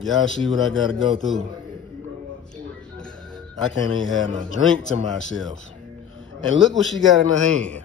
Y'all see what I gotta go through. I can't even have no drink to myself. And look what she got in her hand.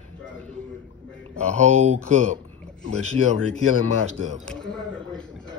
A whole cup. But she over here killing my stuff.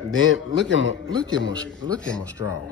Then look at my look at my look at my straw.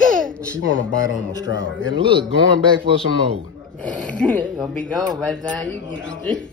She wanna bite on my straw. And look, going back for some more. gonna be gone by the time you get the drink.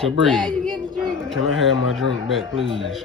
To By breathe. you get the drink. Can I have my drink back, please?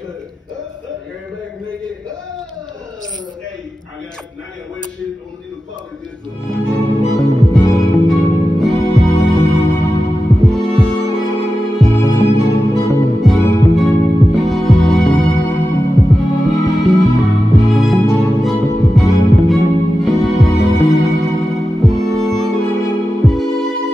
What's up,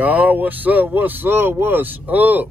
y'all? What's up? What's up? What's up?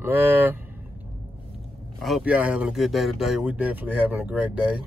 Man, I hope y'all having a good day today. We definitely having a great day.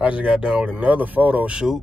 I just got done with another photo shoot.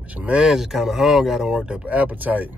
But your man just kind of hung out and worked up appetite.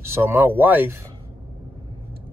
So my wife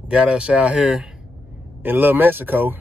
got us out here in Little Mexico.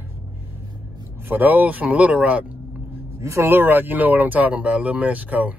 For those from Little Rock, you from Little Rock, you know what I'm talking about, Little Mexico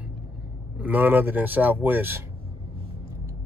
none other than Southwest.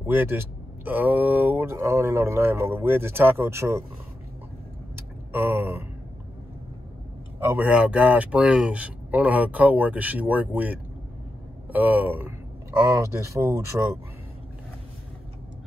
We had this, uh, I don't even know the name of it. We had this taco truck, um, over here out Geyer Springs. One of her coworkers she worked with, um, owns this food truck.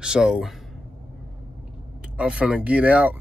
So I'm finna get out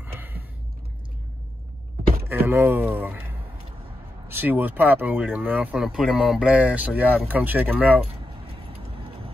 and uh see what's popping with him, man. I'm finna put him on blast so y'all can come check him out.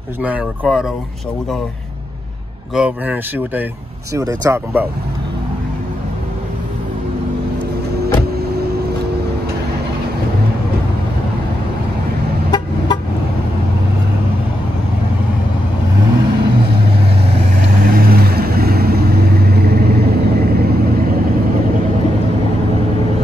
His name Ricardo. So we're gonna go over here and see what they see what they talking about.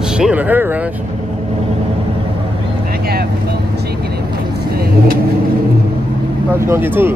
She in a hurry, ain't she? I got four chicken and two steak. How's you gonna get ten?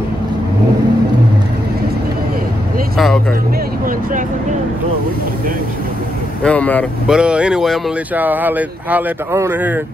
Good. Oh, okay. You want to try some else? No, we got a gang shit up It don't matter. But uh, anyway, I'm gonna let y'all holler at, holler at the owner here.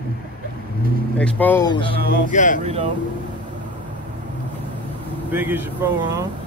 Expose. What we got? Burrito. Big as your forearm.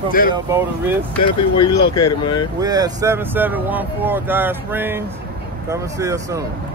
From Tell- the elbow to wrist. Tell the people where you located, man. We're at 7714 Geyer Springs. Come and see us soon.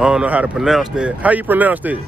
I don't know how to pronounce that. How you pronounce that?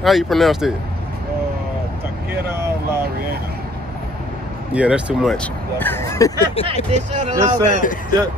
How you pronounce that? Uh, Taqueria La Reina. Yeah, that's too much. they show the Just just, just,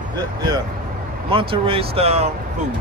yeah. Monterrey style food.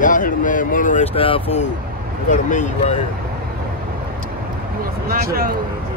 Y'all hear the man Monterrey style food. We got a menu right here. You want some nachos?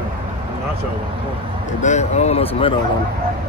Nacho on point. I don't know tomatoes on it.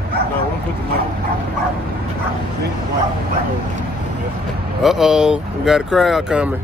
Uh oh, we got a crowd coming.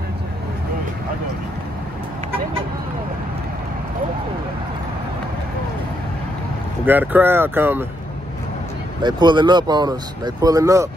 We got a crowd coming. They pulling up on us. They pulling up.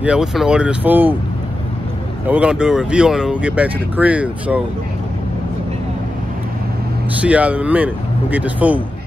Yeah, we're finna order this food. And we're gonna do a review on it when we get back to the crib. So See y'all in a minute. We'll get this food.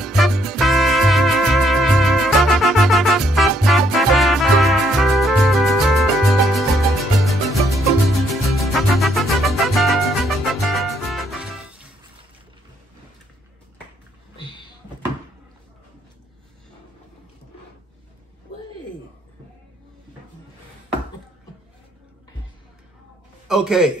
Okay.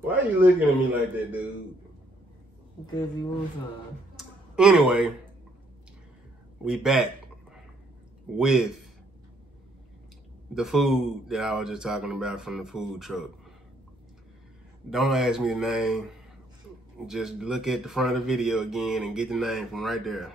Why are you looking at me like that, dude? Because you want some. Anyway, we back with the food that I was just talking about from the food truck. Don't ask me the name. Just look at the front of the video again and get the name from right there.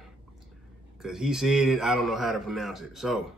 Cause he said it, I don't know how to pronounce it. So,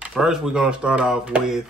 first we're gonna start off with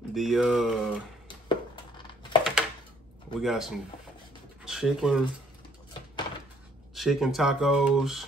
the uh we got some chicken chicken tacos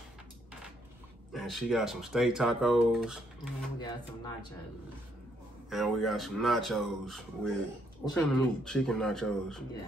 and she got some steak tacos And we got some nachos. and we got some nachos with what kind of meat? Chicken nachos. Yeah.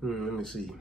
Hmm, let me see.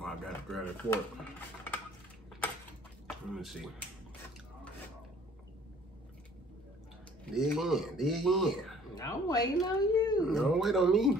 Oh, I gotta grab a fork. Let me see. Dig in, dig in. I'm waiting on you. Don't wait on me.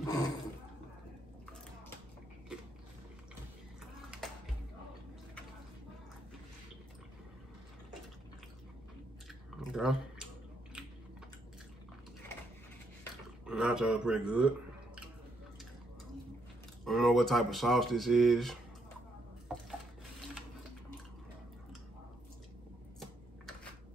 Okay. Nachos are pretty good. I don't know what type of sauce this is.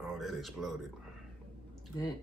Oh, that exploded. That,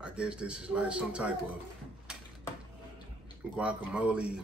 I guess this is like some type of guacamole,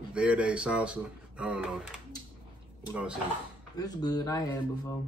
verde salsa. I don't know. We're gonna see. it's good. I had before.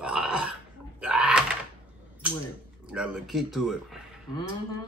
Ah, ah, What? got a little kick to it. Mm-hmm.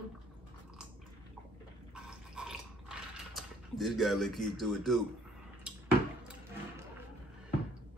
This guy little kick to it too.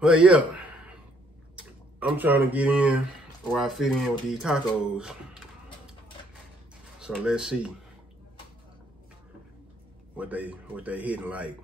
But yeah, I'm trying to get in where I fit in with these tacos. So let's see what they what they hitting like.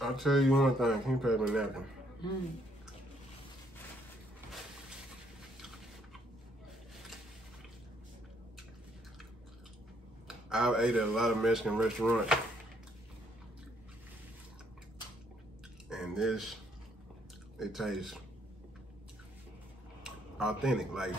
I'll tell you one thing, he you pay me? Mm. I've ate at a lot of Mexican restaurants. And this, it tastes authentic, like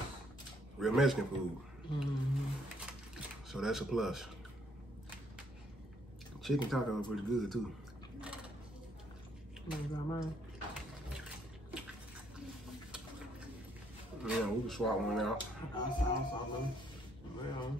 real Mexican food. Mm-hmm. So that's a plus. Chicken taco is pretty good too. Wanna mine? Yeah, we can swap one out. Got sauce on them. Well,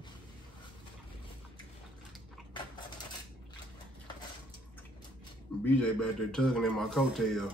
BJ back there tugging in my coattail.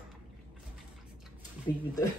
beep it.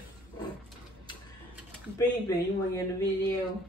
Beep it. You want to get in the video?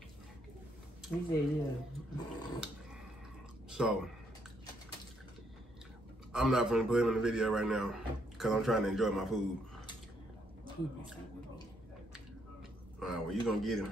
He said, yeah. So, I'm not gonna put him in the video right now because I'm trying to enjoy my food. All right, well, you gonna get him.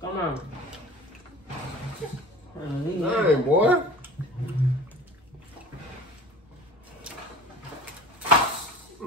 Come on. He- Dang, boy.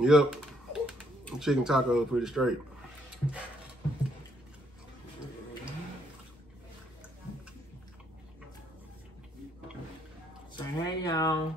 Yep. Chicken taco is pretty straight. So hey y'all.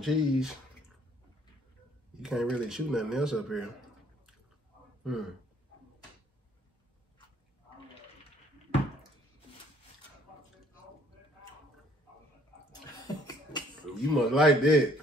Some cheese? You can't really shoot nothing else up here. Hmm. You must like that.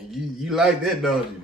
You you like that, don't you?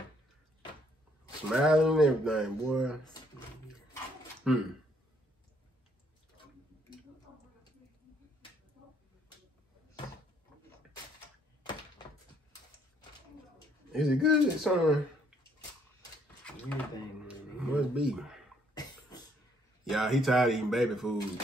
Smiling and everything, boy. Hmm. Is it good, son? Everything, man. Must be. Yeah, he tired of eating baby food.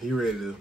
He ready to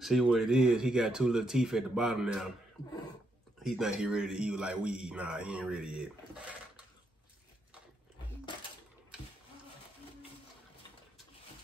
see what it is. He got two little teeth at the bottom now. He think he ready to eat like we eat. Nah, he ain't ready yet.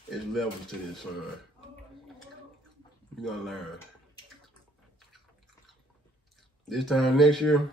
It's levels to this, son. You gonna learn. This time next year,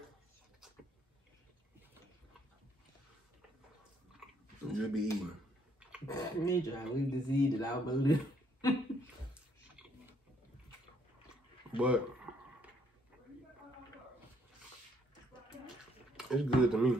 you'll be eating. Me try to leave this eat it out, but live. But it's good to me.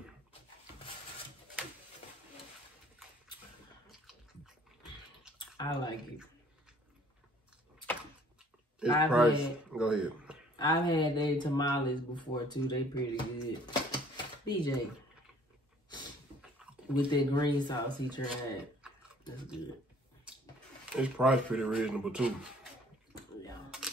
I like it. It's I've price. had- Go ahead. I've had their tamales before too. They pretty good. DJ. With that green sauce he tried. That's good. It's price pretty reasonable too. Yeah.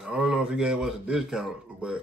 I don't know if he gave us a discount, but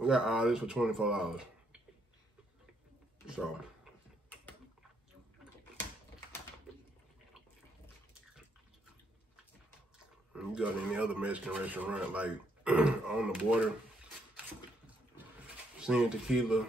we got all this for twenty four dollars. So you go to any other Mexican restaurant like on the border, seeing tequila,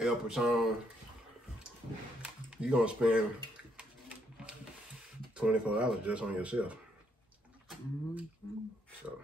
El Patron, you gonna spend twenty four dollars just on yourself. Mhm. So.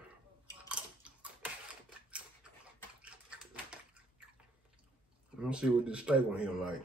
Let me see what this steak on here like.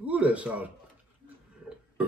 Ooh, that sauce.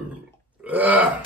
ah,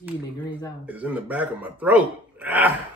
Eating sauce? it's in the back of my throat. Ah.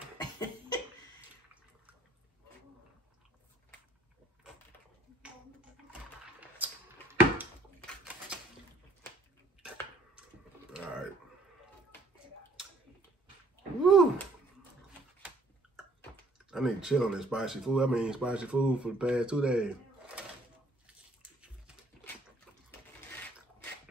I need to chill on this spicy food. i've mean, spicy food for the past two days.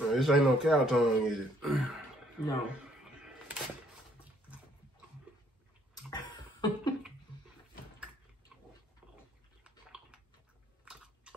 Uh, This ain't no cow tongue, is it? No.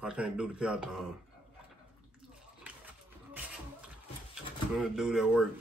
I can't do the cow tongue. I'm gonna do that work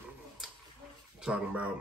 talking about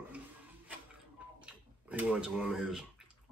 he went to one of his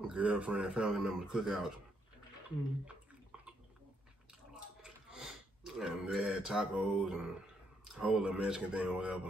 girlfriend family member cookouts Mm. and they had tacos and whole Mexican thing or whatever.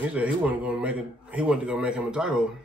He said he wasn't gonna make it he went to go make him a taco.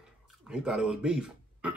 He thought it was beef. he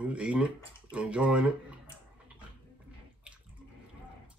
was eating it, enjoying it.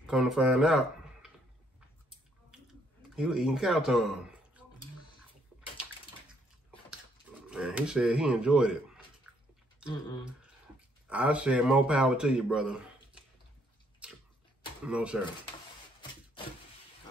Come to find out, he was eating cow tongue. And he said he enjoyed it. Mm-mm. I said more power to you, brother. No, sir.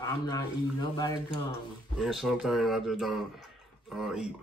I'm not eating nobody tongue. And sometimes I just don't, I don't eat.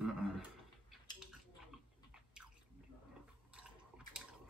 Mm-mm.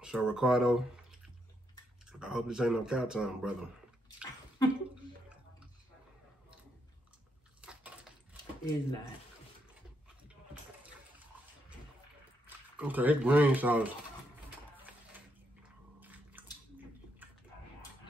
So Ricardo, I hope this ain't no cow tongue, brother. It's not. Okay, green sauce. Yeah, it is good.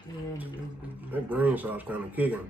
That green sauce kind of kicking.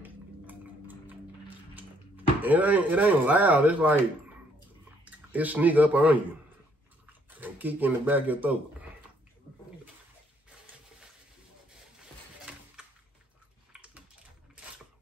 It ain't, it ain't loud. It's like it sneak up on you and kick in the back of your throat.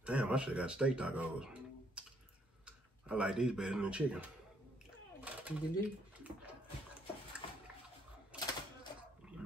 Damn, I should have got steak tacos. I like these better than the chicken. You can do.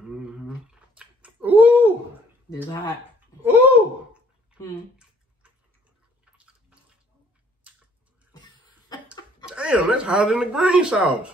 Mm-hmm. It's hot. Ooh. Hmm. Damn, that's hotter than the green sauce.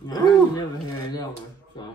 Nah, I ain't never had that one. So.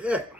Shit.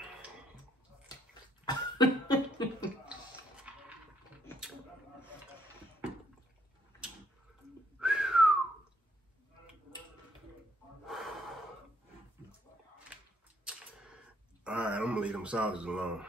Alright, I'm gonna leave them sauces alone.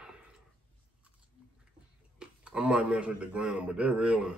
I might mess with the green one, but they're real one.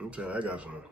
I'm telling you, I got some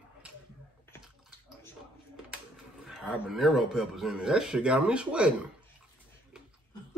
habanero peppers in it. That shit got me sweating.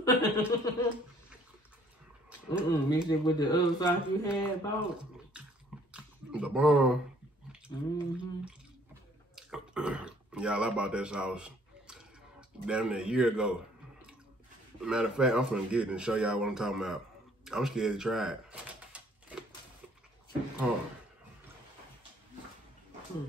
Mm-mm, mix it with the other sauce you had bought. The bomb. Mm-hmm. Y'all, I bought that sauce damn near a year ago. Matter of fact, I'm finna get it and show y'all what I'm talking about. I'm scared to try it. Huh. Hmm.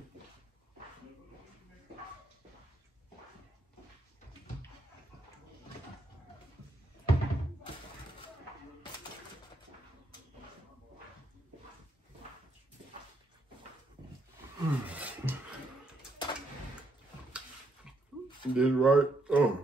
This right, oh,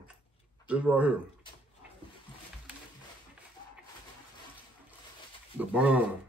this right here. The bomb.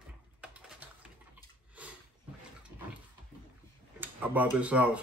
I bought this sauce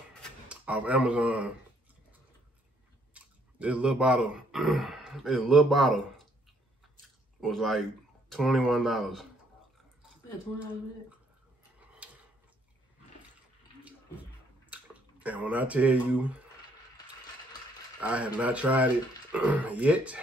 off Amazon. This little bottle, this little bottle was like twenty-one dollars. That's one out of it. And when I tell you, I have not tried it yet.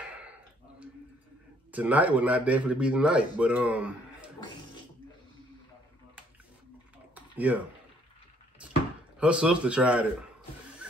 Tonight would not definitely be the night, but um, yeah. Her sister tried it.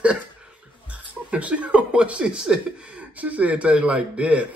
she, what she said? She said it tastes like death.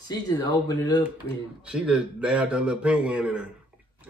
she just opened it up and She just dabbed her little pinky in it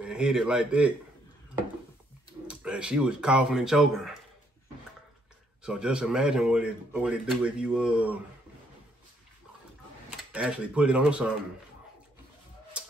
and hit it like that. And she was coughing and choking. So just imagine what it what it do if you uh actually put it on something.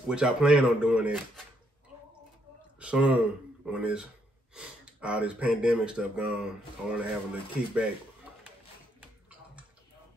Which I plan on doing it soon when this all this pandemic stuff gone. I wanna have a little kickback.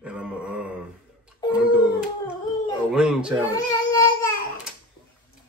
And I'm gonna um I'm do a, a wing challenge.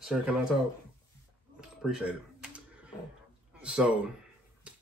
Sir, can I talk? Appreciate it. So,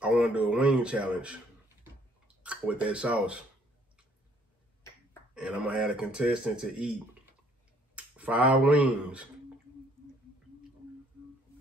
I want to do a wing challenge with that sauce. And I'm going to have a contestant to eat five wings.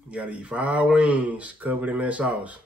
You got to eat five wings covered in that sauce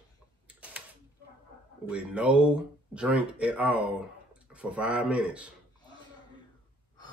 with no drink at all for five minutes.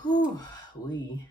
whew, we.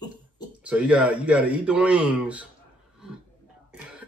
So you got you got to eat the wings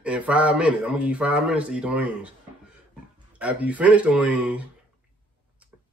in five minutes. I'm gonna give you five minutes to eat the wings. After you finish the wings,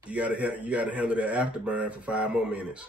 you gotta ha- you gotta handle that afterburn for five more minutes.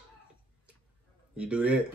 You do that,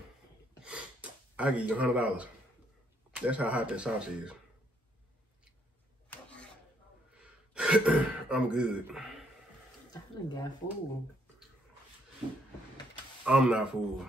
I'll give you hundred dollars. That's how hot that sauce is. I'm good. I got full. I'm not fooled.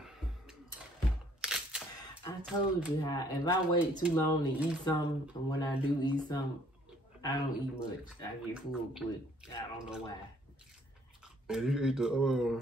I told you how if I wait too long to eat something, and when I do eat something, I don't eat much. I get full quick. I don't know why. Did you eat the uh,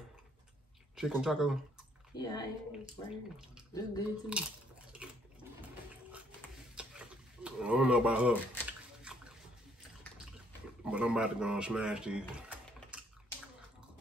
chicken taco? Yeah, I. Right here. It's good too. I don't know about her. But I'm about to go and smash these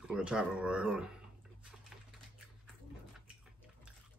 little taco right here.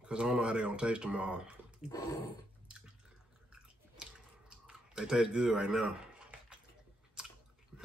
Cause I don't know how they gonna taste tomorrow. They taste good right now.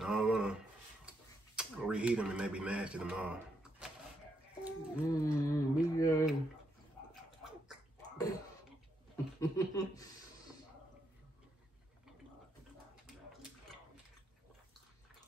I don't wanna reheat them and they be nasty tomorrow. Mmm, be good.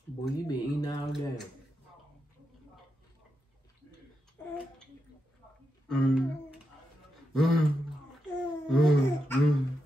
Boy, you been eating all day. Mm. Mm. Mm. Mm.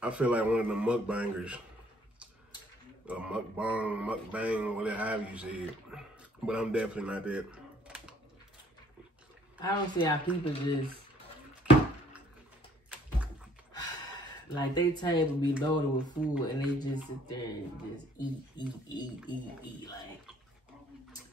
I feel like one of the mukbangers. Or mukbang, mukbang, whatever however you say it. But I'm definitely not that. I don't see how people just like they table be loaded with food and they just sit there and just eat, eat, eat, eat, eat. Like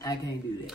I can't do that.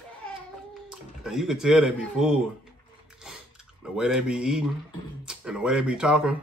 And you could tell they be full. The way they be eating and the way they be talking.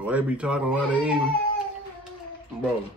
Way they be talking while they eating. Bro.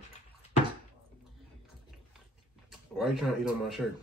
Why are you trying to eat on my shirt?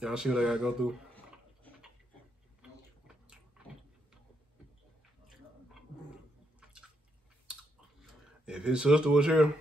Y'all see what I gotta go through? If his sister was here,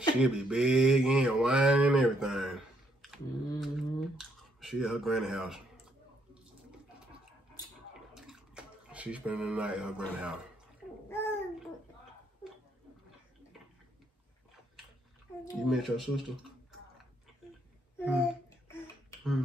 she'd be big and whining and everything. hmm She at her granny house. She spending the night at her granny house. You met your sister? Hmm. Hmm.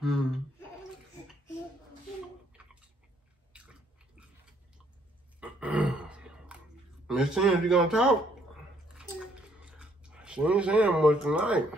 Hmm. Miss Tim, you gonna talk? She ain't saying much tonight.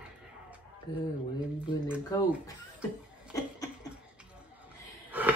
Good. Whatever you put in coat.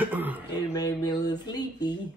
It made me a little sleepy.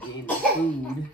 The food.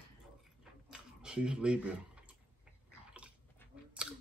She's sleeping.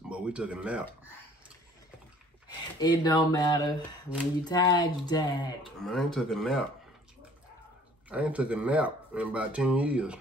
But we took a nap. It don't matter. When you tired, you tired. I ain't took a nap. I ain't took a nap in about 10 years.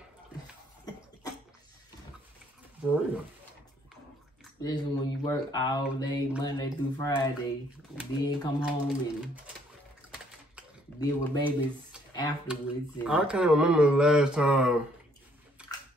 For real. Especially when you work all day, Monday through Friday, then come home and deal with babies afterwards. I can't remember the last time.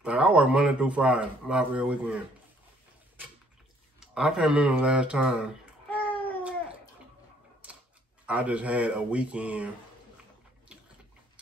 Like, I work Monday through Friday, my every weekend. I can't remember the last time I just had a weekend,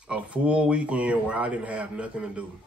a full weekend where I didn't have nothing to do.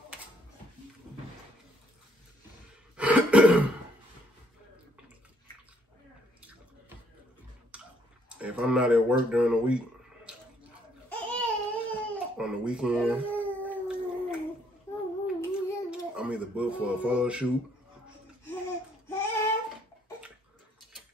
If I'm not at work during the week, on the weekend, I'm either booked for a photo shoot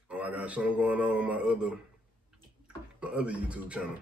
or I got something going on on my other my other YouTube channel.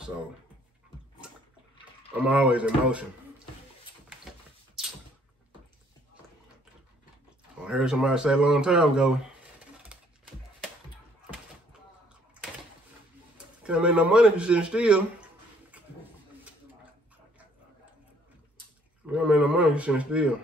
So I'm always in motion. I heard somebody say a long time ago, can't make no money you sitting still. You don't no money you sitting still.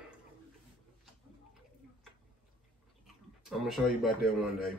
I'm gonna show you about that one day.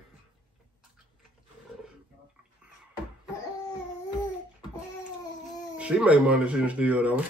She make money sitting still though.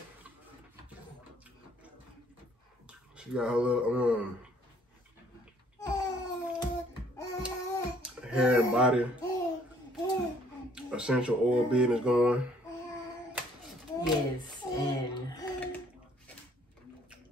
She got her little um hair and body essential oil business going. yes, and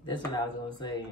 that's what I was gonna say.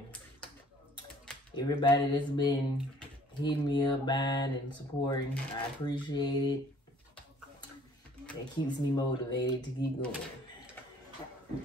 Everybody that's been hitting me up, buying and supporting, I appreciate it. It keeps me motivated to keep going.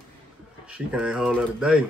She came home the other day.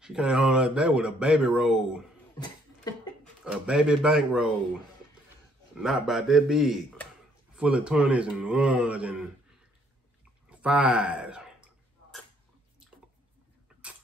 She came home the other day with a baby roll. a baby bank roll. Not about that big. Full of 20s and ones and fives.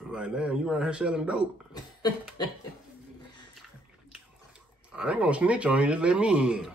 I'm like, damn, you around here selling dope. I ain't gonna snitch on you, just let me in.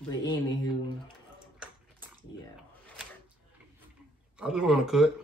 But anywho, yeah. I just want to cut.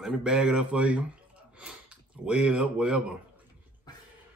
Let me bag it up for you. Weigh it up, whatever.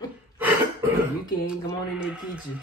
You can come on in the kitchen.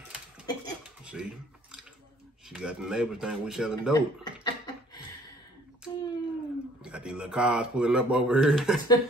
See? She got the neighbors think we selling dope. Got these little cars pulling up over here.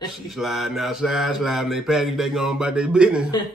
she sliding outside, sliding their package, they going about their business.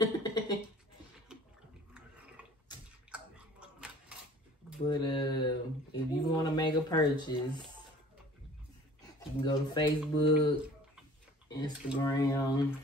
But uh, if you want to make a purchase, you can go to Facebook, Instagram.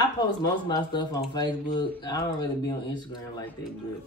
I post most of my stuff on Facebook. I don't really be on Instagram like that, but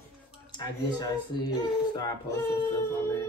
I guess I should start posting stuff on there.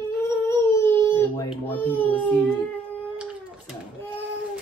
That way more people will see it. So, yeah.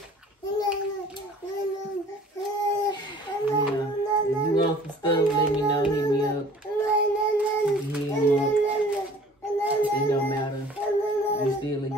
If you want some stuff, let me know. Hit me up. Hit me up. It don't matter. You still a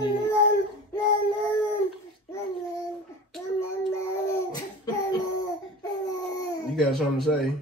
get Say?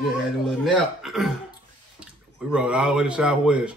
You had a little nap. we rode all the way to Southwest.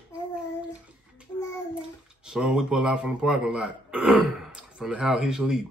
Soon we pull out from the parking lot. from the house, he sleep.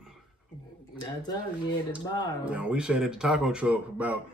That's all you at the bottom. Now we sat at the taco truck for about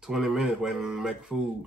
20 minutes waiting to make food.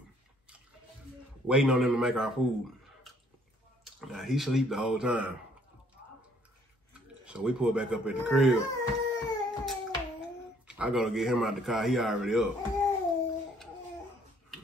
Waiting on them to make our food. Now he sleep the whole time. So we pull back up at the crib. I go to get him out the car. He already up.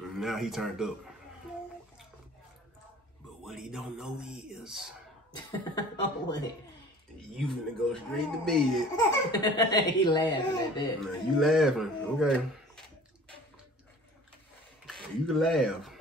And now he turned up. But what he don't know is oh, what? you finna go straight to bed. he laughing at that. Now you laughing, okay? You can laugh.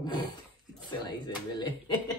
Sound like he really?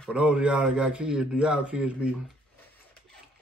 For those of y'all that got kids, do y'all kids be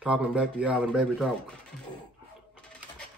talking back to y'all in baby talk?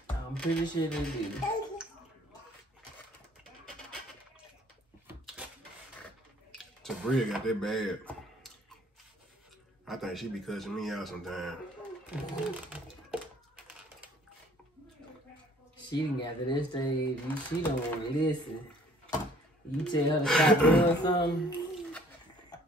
I'm pretty sure they do. Sabria got that bad. I think she be cussing me out sometimes. She got to this you- she don't want to listen. You tell her to stop doing something,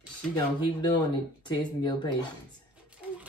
she gonna keep doing it, testing your patience.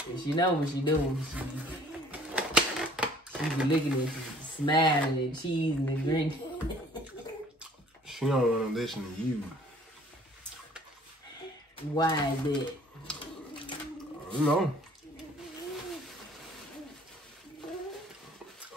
And she know what she doing. She, she be looking at you, smiling and cheesing and grinning. She don't want to listen to you. Why is that? You know.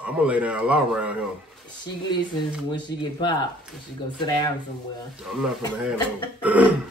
I'm gonna lay down a lot around here. She listens when she get popped. She go sit down somewhere. I'm not gonna have no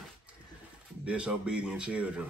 disobedient children.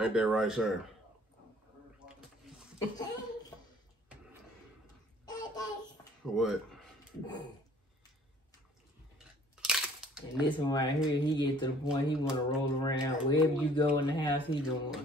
Ain't that right, sir? What? And this one right here, he get to the point he wanna roll around wherever you go in the house. He doing.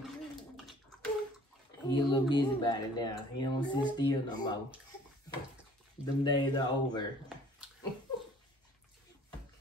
He a little busy about it now. He don't sit still no more. Them days are over.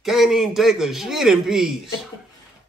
Can't even take a shit in peace.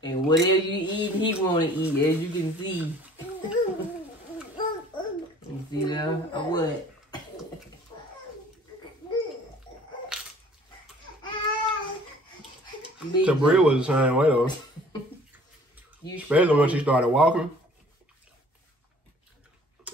And whatever you eat, he wanna eat, as you can see. You see that? Or what? Big Sabria was the same way though. Especially when she started walking.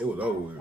It was over with.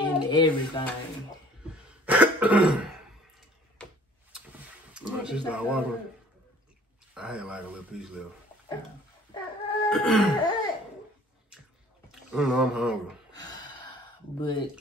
in everything. When she started walking, I had like a little piece left. I know I'm hungry. But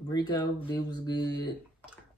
Rico, this was good.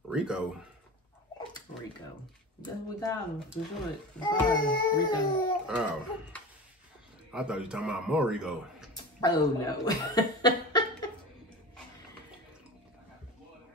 Rico. Rico. That's what we call him. We him Rico. Oh. I thought you were talking about Morigo. Oh no.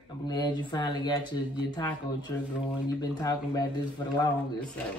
I'm glad you finally got your, your taco truck going. You've been talking about this for the longest, so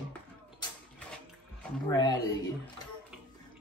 I'm proud of you.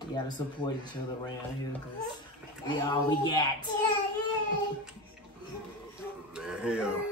We gotta support each other around here because we all we got. Hell.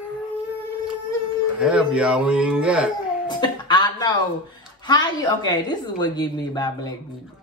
Half y'all we ain't got. I know. How you okay, this is what get me about black people.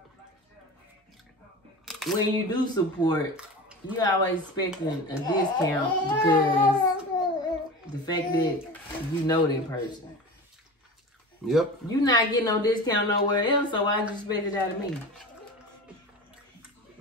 When you do support, you always expecting a discount because the fact that you know that person. Yep. You not getting no discount nowhere else, so why you expect it out of me?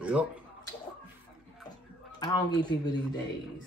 Yep. I don't get people these days.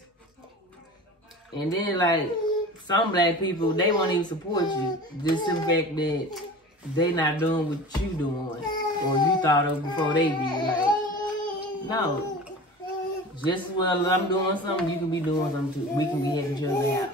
And then like some black people, they won't even support you. Just the fact that they not doing what you doing. or you thought of before they did. Like, no. Just as well as I'm doing something, you can be doing something too. We can be helping each other out.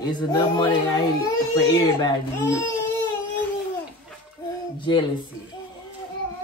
It's enough money out here for everybody to get jealousy.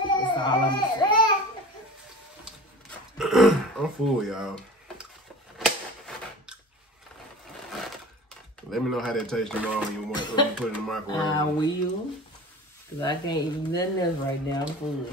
That's all I'm saying. I'm full, y'all. Let me know how that tastes tomorrow when you, want, when you put it in the microwave. I will. Cause I can't eat nothing else right now. I'm full.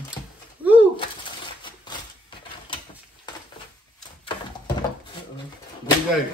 BJ.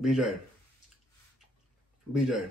BJ. BJ.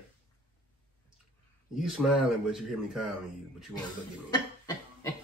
You smiling, but you hear me calling you, but you won't look at me.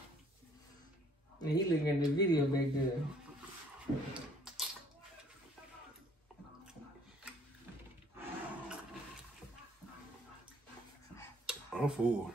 And he looking at the video back there. I'm full.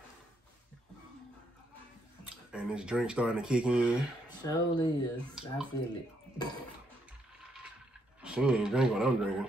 And this drink starting to kick in. So is. I feel it. She ain't drink what I'm drinking.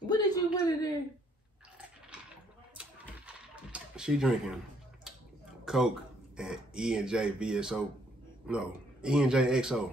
What did you put it in? She drinking Coke and E and J VSO. No, E and J XO.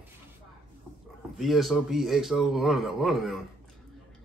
VSOP XO, one of them. One of them.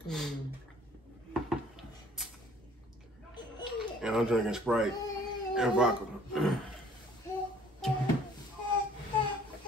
Mm. And I'm drinking Sprite and vodka.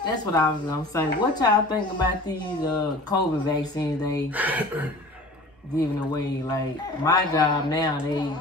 That's what I was gonna say. What y'all think about these uh, COVID vaccines they giving away? Like my job now, they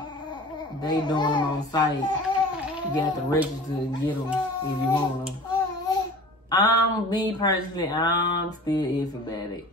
they doing them on site. You got to register to get them if you want them. I'm me personally, I'm still iffy about it.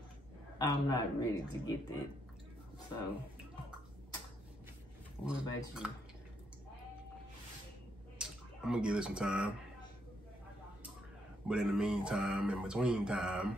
I'm not ready to get that. So, what about you? I'm gonna give it some time. But in the meantime, in between time,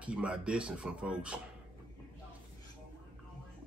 keep my distance from folks.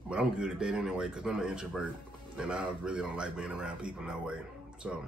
But I'm good at that anyway, because I'm an introvert. And I really don't like being around people no way. So,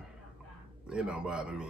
it don't bother me.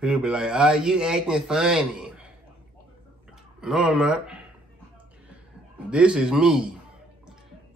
People be like, oh, you acting funny. No, I'm not. This is me.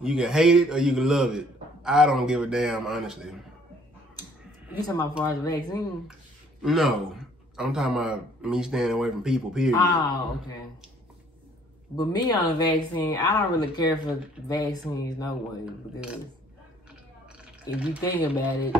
You can hate it or you can love it. I don't give a damn, honestly. You talking about far as the vaccine? No, I'm talking about me staying away from people, period. Oh, okay. But me on a vaccine, I don't really care for vaccines no way because if you think about it,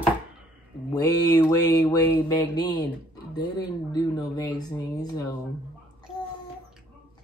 way, way, way back then, they didn't do no vaccines, so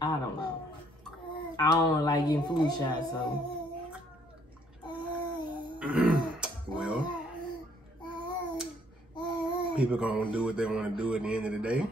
I don't know. I don't like getting flu shots, so well, people gonna do what they want to do at the end of the day.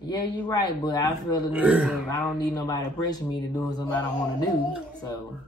yeah, you're right. But I feel the need of I don't need nobody to pressure me to do something I don't want to do. So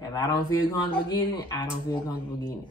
if I don't feel comfortable getting it, I don't feel comfortable getting it.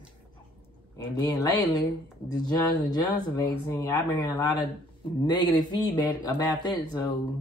And then lately, the Johnson Johnson vaccine, I've been hearing a lot of negative feedback about that. So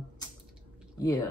yeah,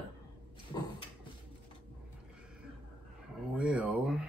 Well,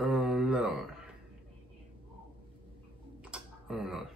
um, no. I don't know.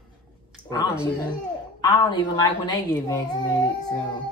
I don't even I don't even like when they get vaccinated. So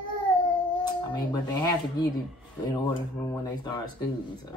I mean, but they have to get it in order for when they start school. So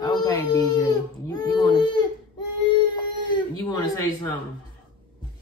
okay, DJ, you you wanna you wanna say something?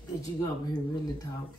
Did you go over here really talk?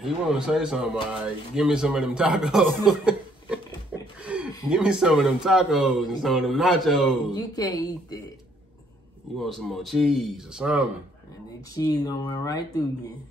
He want to say something. All right, give me some of them tacos. give me some of them tacos and some of them nachos. You can't eat that, You want some more cheese or something? and the cheese gonna run right through you.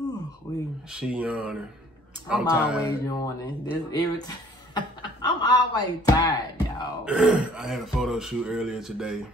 Oh, we. She yawning. I'm, I'm always tired. yawning. This every time. I'm always tired, y'all. I had a photo shoot earlier today.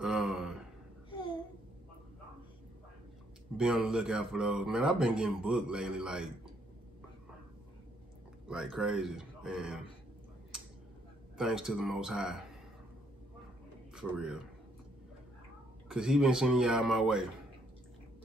Um, be on the lookout for those. Man, I've been getting booked lately, like, like crazy, and thanks to the Most High, for real. Cause he been sending y'all my way,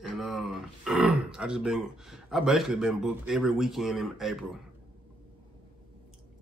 and um, I just been, I basically been booked every weekend in April.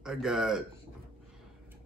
I got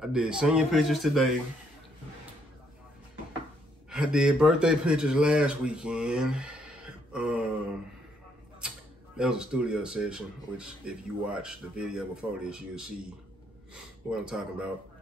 I did senior pictures today. I did birthday pictures last weekend. Um, that was a studio session, which if you watch the video before this, you'll see what I'm talking about.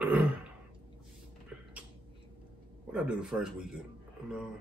what I do the first weekend? You know,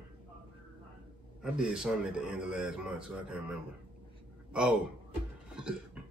I did something at the end of last month, so I can't remember. Oh,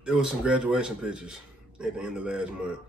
it was some graduation pictures at the end of last month.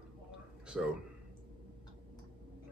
So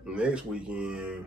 next weekend,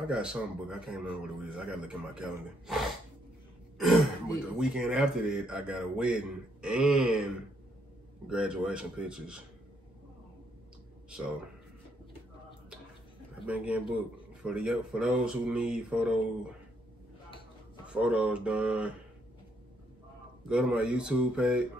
I got something booked. I can't remember what it was. I gotta look at my calendar. but the weekend after that, I got a wedding and graduation pictures. So I've been getting booked for the for those who need photo photos done. Go to my YouTube page.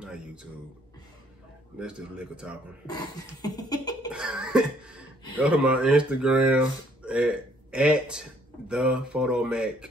Not YouTube. That's just liquor topping. Go to my Instagram at at the photo mac.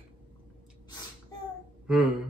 Hmm.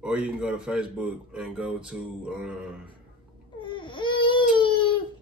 Or you can go to Facebook and go to um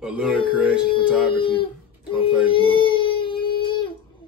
Allure Creation Photography on Facebook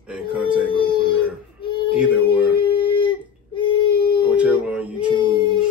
and contact me from there. Either or. Whichever one you choose.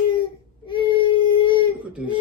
Look at this.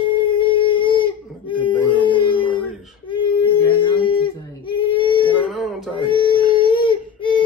Look at that band on my wrist. Got on too tight. It ain't on tight.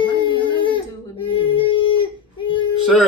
Might be allergic to it then. Sir.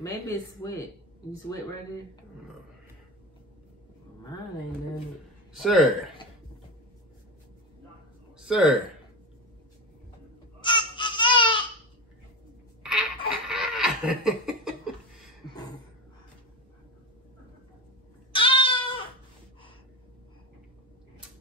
Maybe it's sweat. You sweat right there? Sir. Sir.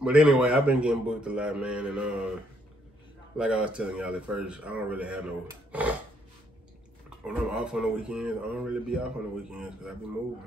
but anyway, I've been getting booked a lot, man, and um, like I was telling y'all at first, I don't really have no. When I'm off on the weekends, I don't really be off on the weekends because I be moving.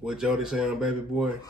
What Jody say on Baby Boy?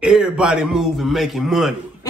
Everybody moving, making money.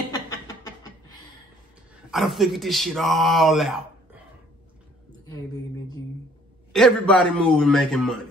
I done figured this shit all out. Hey, looking at you. Everybody moving, making money.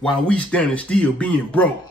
While we standing still being broke.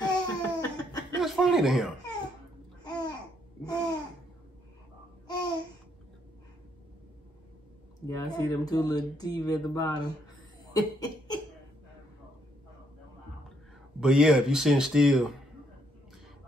That's funny to him. Y'all see them two little teeth at the bottom? But yeah, if you sitting still,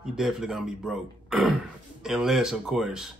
you definitely gonna be broke. Unless, of course,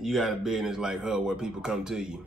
you got a business like her where people come to you.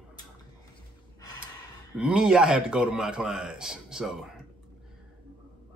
Me, I have to go to my clients. So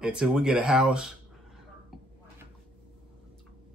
until we get a house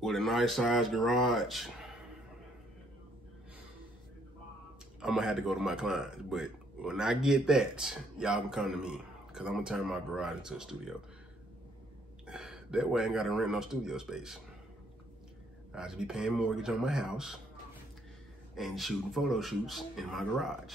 with a nice size garage, I'm gonna have to go to my clients. But when I get that, y'all can come to me. Cause I'm gonna turn my garage into a studio. That way I ain't gotta rent no studio space. I just be paying mortgage on my house and shooting photo shoots in my garage.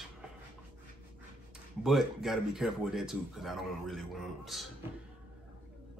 But gotta be careful with that too, because I don't really want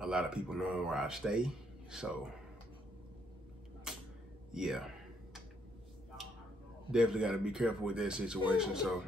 a lot of people knowing where I stay. So yeah. Definitely gotta be careful with that situation. So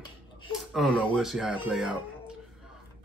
I don't know, we'll see how it play out.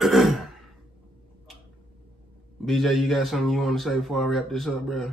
BJ, you got something you want to say before I wrap this up, bro?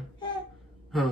Huh?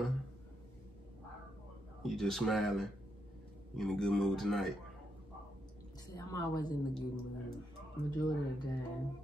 You just smiling. You in a good mood tonight. See, I'm always in the good mood. Majority of the time.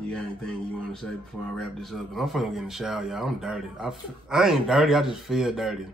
You got anything you want to say before I wrap this up? I'm finna get in the shower, y'all. I'm dirty. I, f- I ain't dirty. I just feel dirty.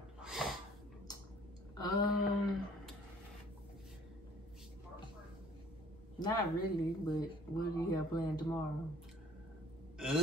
Um, not really, but what do you have planned tomorrow? Uh,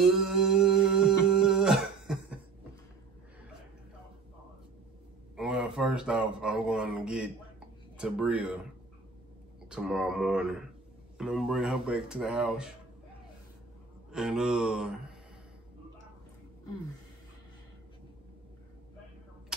well, first off, I'm going to get to Bria tomorrow morning. And I'm gonna bring her back to the house. And uh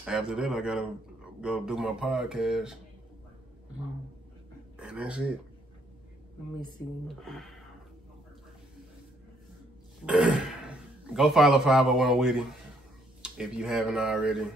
after that I gotta go do my podcast. Mm, And that's it. let me see. Go follow 501 Witty if you haven't already.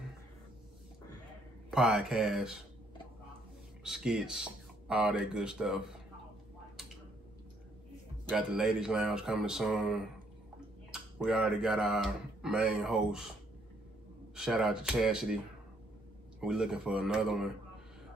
Podcast, skits, all that good stuff. Got the ladies lounge coming soon. We already got our main host. Shout out to Chastity. We're looking for another one.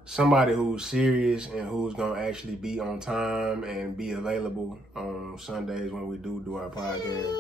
Somebody who's serious and who's gonna actually be on time and be available on Sundays when we do do our podcast.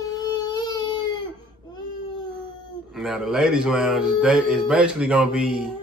Now the ladies lounge is, is basically gonna be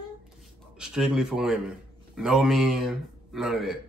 strictly for women. No men, none of that.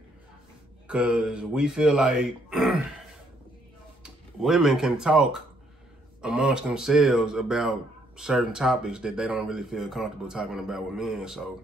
Cause we feel like women can talk amongst themselves about certain topics that they don't really feel comfortable talking about with men. So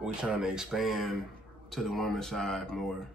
we're trying to expand to the women's side more.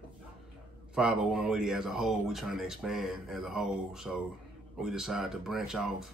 501 Witty as a whole, we're trying to expand as a whole. So we decided to branch off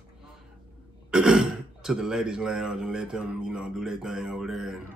to the ladies' lounge and let them, you know, do their thing over there, and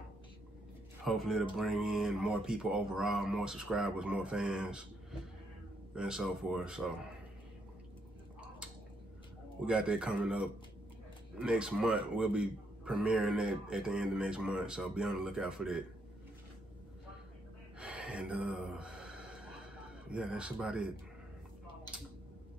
hopefully it'll bring in more people overall, more subscribers, more fans, and so forth. So we got that coming up next month. We'll be premiering that at the end of next month, so be on the lookout for that. And uh, yeah, that's about it.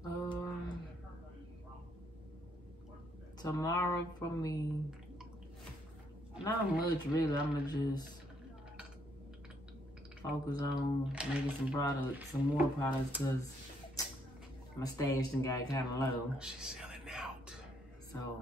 Um, tomorrow for me, not much really. I'ma just focus on making some products, some more products, cause my stash done got kind of low. She's selling out. So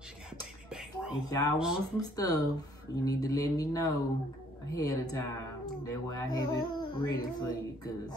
She got baby bank if y'all want some stuff, you need to let me know ahead of time. That way I have it ready for you, cause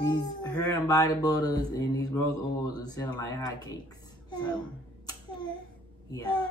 these hair and body butters and these growth oils are selling like hotcakes. So yeah.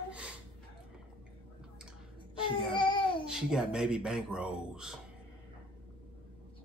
She got she got baby bank rolls.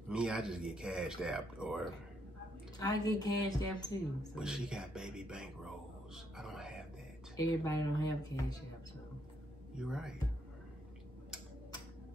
Me, I just get cashed out, or I get cashed out too. So but she got baby bank rolls. I don't have. Everybody don't have cash app, so You're right.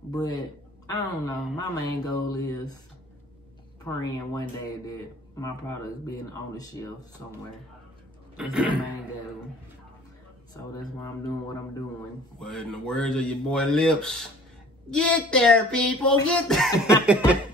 but I don't know. My main goal is praying one day that my products being on the shelf somewhere. That's my main goal. So that's why I'm doing what I'm doing. Well, in the words of your boy Lips, get there, people, get there.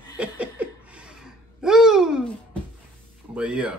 But yeah,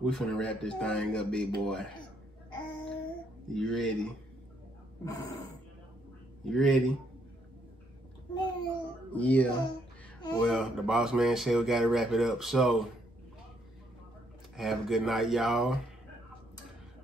we finna wrap this thing up, big boy. You ready? You ready? Yeah. Well, the boss man said we gotta wrap it up. So, have a good night, y'all.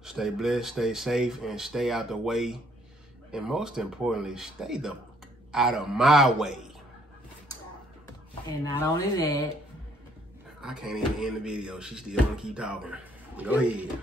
Stay blessed, stay safe, and stay out the way. And most importantly, stay the out of my way. And not only that, I can't even end the video. She still wanna keep talking. Go ahead.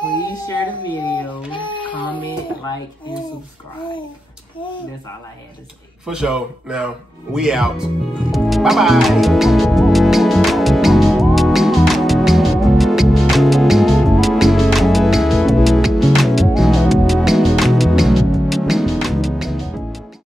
please share the video, comment, like, and subscribe. That's all I had to say. For sure. Now, we out. Bye bye.